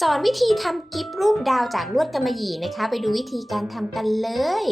สอนวิธีทำกิฟรูปดาวจากลวดกำมะหยี่นะคะ ไปดูวิธีการทำกันเลย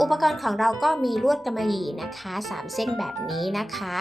อุปกรณ์ของเราก็มีลวดกำมะหยี่นะคะ 3 เส้นแบบนี้นะคะ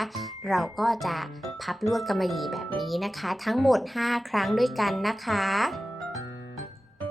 เราก็จะพับลวดกำมะหยี่แบบนี้นะคะ ทั้งหมด 5 ครั้งด้วยกันนะคะ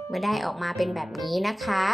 เมื่อได้ออกมาเป็นแบบนี้นะคะ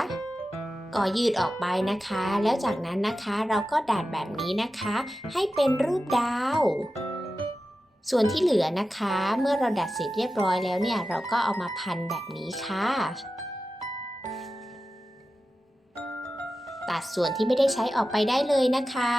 ก็ยืดออกไปนะคะ แล้วจากนั้นนะคะเราก็ดัดแบบนี้นะคะ ให้เป็นรูปดาว ส่วนที่เหลือนะคะ เมื่อเราดัดเสร็จเรียบร้อยแล้วเนี่ย เราก็เอามาพันแบบนี้ค่ะ ตัดส่วนที่ไม่ได้ใช้ออกไปได้เลยนะคะ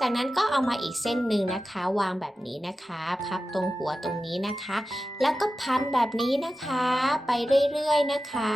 จากนั้นก็เอามาอีกเส้นหนึ่งนะคะ วางแบบนี้นะคะ พับตรงหัวตรงนี้นะคะ แล้วก็พันแบบนี้นะคะ ไปเรื่อยๆนะคะ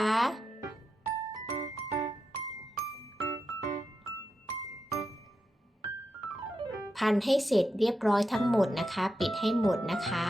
พันให้เสร็จเรียบร้อยทั้งหมดนะคะ ปิดให้หมดนะคะ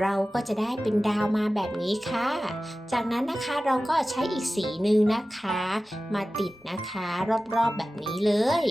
เราก็จะได้เป็นดาวมาแบบนี้ค่ะ จากนั้นนะคะเราก็ใช้อีกสีหนึ่งนะคะ มาติดนะคะรอบๆแบบนี้เลย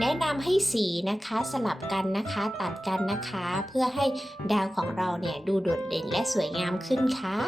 แนะนำให้สีนะคะสลับกันนะคะตัดกันนะคะ เพื่อให้ดาวของเราเนี่ยดูโดดเด่นและสวยงามขึ้นค่ะ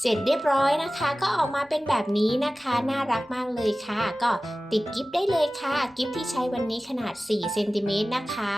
เสร็จเรียบร้อยนะคะ ก็ออกมาเป็นแบบนี้นะคะ น่ารักมากเลยค่ะ ก็ติดกิฟต์ได้เลยค่ะ กิฟต์ที่ใช้วันนี้ขนาด4เซนติเมตรนะคะ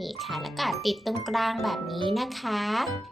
นี่ค่ะแล้วก็ติดตรงกลางแบบนี้นะคะ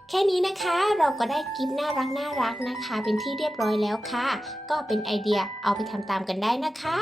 แค่นี้นะคะเราก็ได้กิฟต์น่ารักน่ารักนะคะ เป็นที่เรียบร้อยแล้วค่ะ ก็เป็นไอเดียเอาไปทำตามกันได้นะคะ